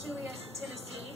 from Juliet, Tennessee.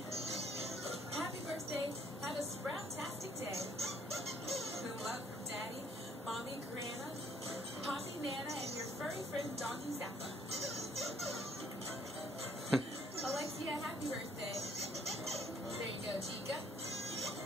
Happy birthday. Have a sproutastic day. Love from Daddy, Mommy, Grandma, Poppy, Nana, and your furry friend Donkey Zappa. Alexia, happy birthday. There you go, Chica.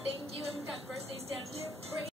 Thank you, and we've got birthdays down here.